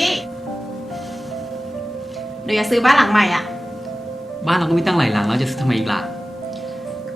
พี่หนูอยากซื้อบ้านหลังใหม่อะ บ้านเราก็มีตั้งหลายหลังแล้วจะซื้อทำไมอีกล่ะ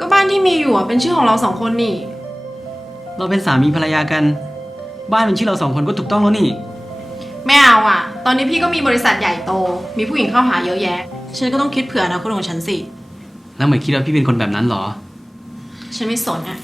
ก็บ้านที่มีอยู่อะเป็นชื่อของเราสองคนนี่ เราเป็นสามีภรรยากัน บ้านเป็นชื่อเราสองคนก็ถูกต้องแล้วนี่ ไม่เอาอะ ตอนนี้พี่ก็มีบริษัทใหญ่โต มีผู้หญิงเข้าหาเยอะแยะ ฉันก็ต้องคิดเผื่ออนะคนของฉันสิ แล้วเหมยคิดว่าพี่เป็นคนแบบนั้นเหรอ ฉันไม่สนอะ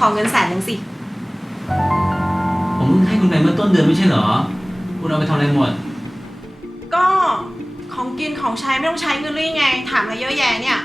ขอเงินแสนหนึ่งสิ ผมเพิ่งให้คุณไปเมื่อต้นเดือนไม่ใช่เหรอ คุณเอาไปทำอะไรหมด ก็ของกินของใช้ไม่ต้องใช้เงินหรือยังไง ถามอะไรเยอะแยะเนี่ย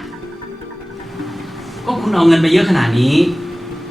ก็คุณเอาเงินไปเยอะขนาดนี้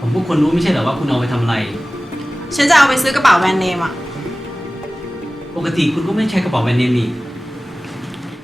ผมก็ควรรู้ไม่ใช่เหรอว่าคุณเอาไปทำอะไร ฉันจะเอาไปซื้อกระเป๋าแบรนด์เนมอะปกติคุณก็ไม่ใช้กระเป๋าแบรนด์เนมนี่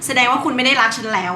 แสดงว่าคุณไม่ได้รักฉันแล้ว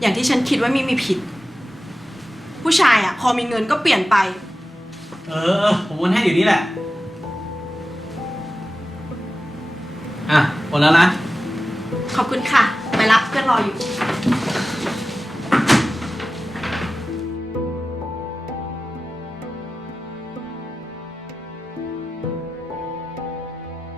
อย่างที่ฉันคิดว่ามีมีผิด ผู้ชายอะพอมีเงินก็เปลี่ยนไป เออ ผมโอนให้เดี๋ยวนี้แหละ อะโอนแล้วนะ ขอบคุณค่ะ ไปละเพื่อนรออยู่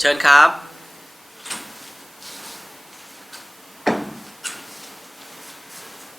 เชิญครับ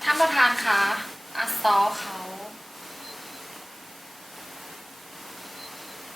ท่านประธานคะอาซอเขา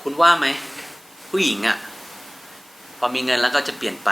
คุณว่าไหม ผู้หญิงอะ่ะ พอมีเงินแล้วก็จะเปลี่ยนไป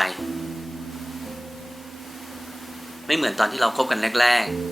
ไม่เหมือนตอนที่เราคบกันแรก ๆ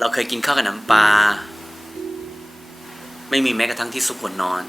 เราเคยกินข้าวกับน้ำปลาไม่มีแม้กระทั่งที่ซุกหัวนอน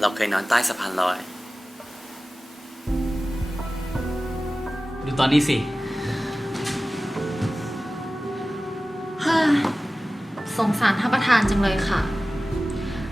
เราเคยนอนใต้สะพานลอย ดูตอนนี้สิเฮ้ย สงสารท่านประธานจังเลยค่ะ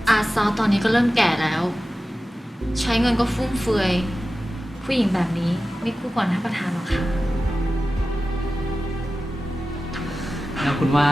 อาซอตอนนี้ก็เริ่มแก่แล้ว ใช้เงินก็ฟุ่มเฟือย ผู้หญิงแบบนี้ไม่คู่ควรท่านประธานหรอกค่ะ แล้วคุณว่า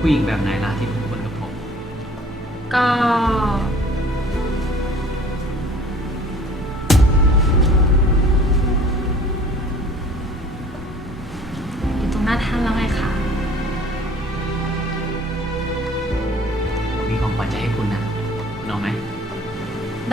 ผู้หญิงแบบไหนล่ะที่ควรกับผม ก็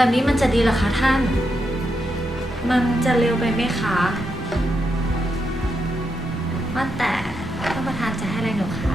แบบนี้มันจะดีเหรอคะท่าน มันจะเร็วไปไหมคะว่าแต่ท่านประธานจะให้อะไรหนูคะ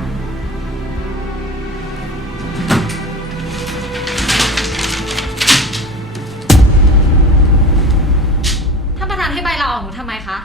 ท่านประธานให้ใบลาออกหนูทำไมคะ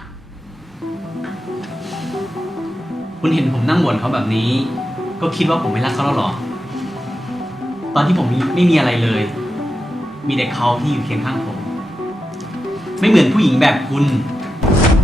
คุณเห็นผมนั่งบ่นเขาแบบนี้ ก็คิดว่าผมไม่รักเขาแล้วเหรอ ตอนที่ผมไม่มีอะไรเลย มีแต่เขาที่อยู่เคียงข้างผม ไม่เหมือนผู้หญิงแบบคุณ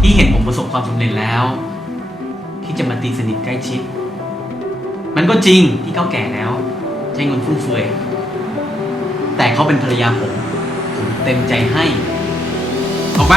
ที่เห็นผมประสบความสำเร็จแล้ว ที่จะมาตีสนิทใกล้ชิด มันก็จริงที่เขาแก่แล้ว ใช้เงินฟุ่มเฟือย แต่เขาเป็นภรรยาผม ผมเต็มใจให้ ออกไป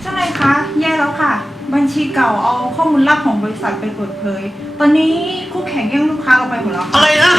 เจ้านายคะแย่แล้วค่ะ บัญชีเก่าเอาข้อมูลลับของบริษัทไปเปิดเผย ตอนนี้คู่แข่งแย่งลูกค้าเราไปหมดแล้วค่ะอะไรนะ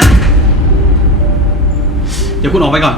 เดี๋ยวคุณออกไปก่อน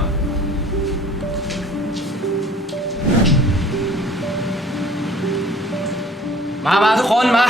มามาทุกคนมา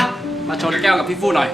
มาชนแก้วกับพี่ฟู่หน่อย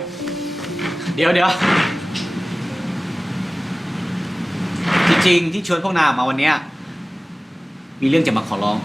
เดี๋ยวเดี๋ยวจริงๆที่ชวนพวกนายมาวันเนี้ย มีเรื่องจะมาขอร้อง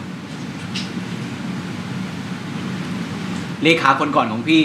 เลขาคนก่อนของพี่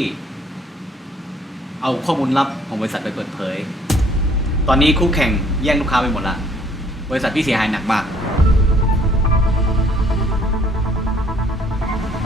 เอาข้อมูลลับของบริษัทไปเปิดเผย ตอนนี้คู่แข่งแย่งลูกค้าไปหมดละบริษัทพี่เสียหายหนักมาก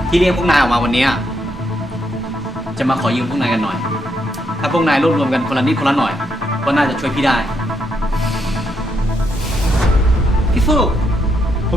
ที่เรียกพวกนายออกมาวันนี้จะมาขอยืมพวกนายกันหน่อย ถ้าพวกนายรวบรวมกันคนละนิดคนละหน่อย ก็น่าจะช่วยพี่ได้ พี่ฟู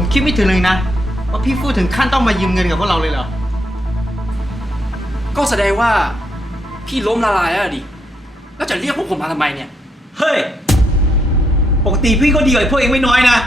ผมคิดไม่ถึงเลยนะ ว่าพี่ฟูถึงขั้นต้องมายืมเงินกับพวกเราเลยเหรอ ก็แสดงว่าพี่ล้มละลายแล้วดิ แล้วจะเรียกพวกผมมาทำไมเนี่ย เฮ้ย ปกติพี่ก็ดีกว่าพวกเองไม่น้อยนะ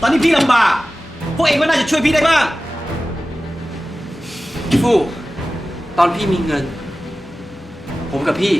ตอนนี้พี่ลำบาก พวกเองก็น่าจะช่วยพี่ได้บ้าง พี่ฟูตอนพี่มีเงิน ผมกับพี่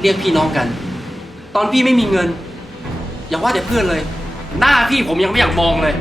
เรียกพี่น้องกัน ตอนพี่ไม่มีเงิน อย่าว่าแต่เพื่อนเลย หน้าพี่ผมยังไม่อยากมองเลย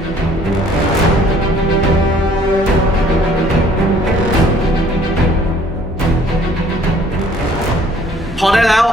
พอได้แล้ว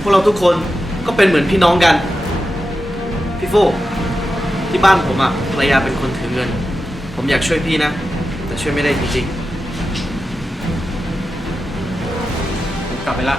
พวกเราทุกคนก็เป็นเหมือนพี่น้องกัน พี่ฟูที่บ้านผมอะภรรยาเป็นคนถือเงิน ผมอยากช่วยพี่นะ แต่ช่วยไม่ได้จริงผมกลับไปละ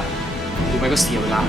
อยู่ไปก็เสียเวลา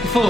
พี่ฟู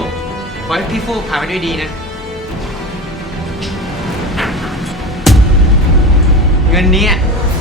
ขอให้พี่ฟูผ่านไปด้วยดีนะ เงินนี้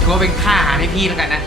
ถือว่าเป็นค่าอาหารให้พี่แล้วกันนะ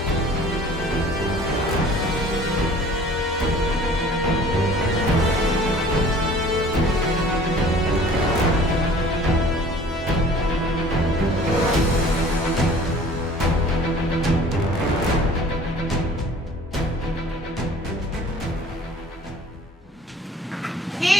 พี่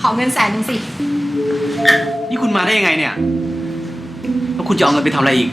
ขอเงินแสนหนึ่งสิ นี่คุณมาได้ยังไงเนี่ย แล้วคุณจะเอาเงินไปทำอะไรอีก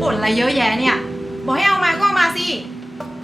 บ่นอะไรเยอะแยะเนี่ย บอกให้เอามาก็เอามาสิ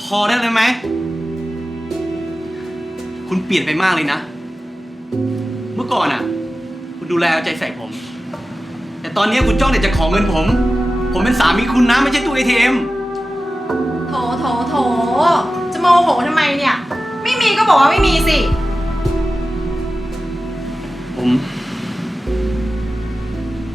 พอได้เลยไหม คุณเปลี่ยนไปมากเลยนะ เมื่อก่อนอะ คุณดูแลเอาใจใส่ผม แต่ตอนนี้คุณจ้องแต่จะขอเงินผม ผมเป็นสามีคุณนะไม่ใช่ตู้ ATM โถโถโถ จะโมโหทำไมเนี่ย ไม่มีก็บอกว่าไม่มีสิ ผม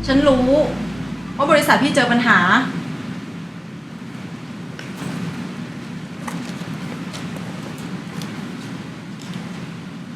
ฉันรู้ ว่าบริษัทพี่เจอปัญหา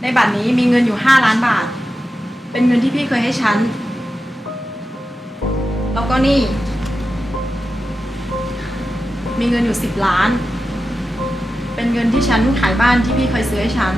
ในบัตรนี้มีเงินอยู่ 5 ล้านบาท เป็นเงินที่พี่เคยให้ฉัน แล้วก็นี่ มีเงินอยู่ 10 ล้าน เป็นเงินที่ฉันขายบ้านที่พี่เคยซื้อให้ฉัน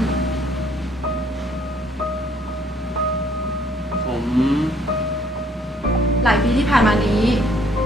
หลายปีที่ผ่านมานี้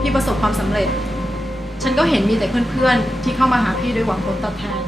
พี่ประสบความสำเร็จ ฉันก็เห็นมีแต่เพื่อนๆ ที่เข้ามาหาพี่ด้วยหวังผลตอบแทน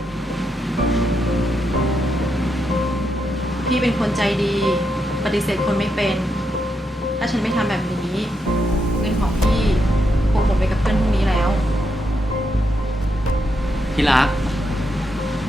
พี่เป็นคนใจดี ปฏิเสธคนไม่เป็น ถ้าฉันไม่ทำแบบนี้เงินของพี่คงหมดไปกับเพื่อนพวกนี้แล้ว ที่รัก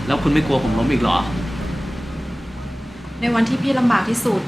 แล้วคุณไม่กลัวผมล้มอีกเหรอ ในวันที่พี่ลำบากที่สุด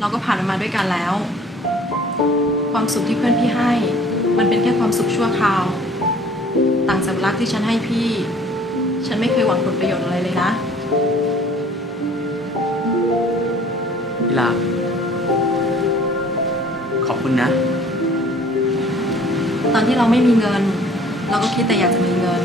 เราก็ผ่านมันมาด้วยกันแล้ว ความสุขที่เพื่อนพี่ให้ มันเป็นแค่ความสุขชั่วคราว ต่างจากรักที่ฉันให้พี่ ฉันไม่เคยหวังผลประโยชน์อะไรเลยนะที่รักขอบคุณนะ ตอนที่เราไม่มีเงิน เราก็คิดแต่อยากจะมีเงิน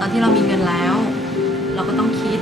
ตอนที่เรามีเงินแล้ว เราก็ต้องคิด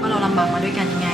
ว่าเราลำบากมาด้วยกันยังไง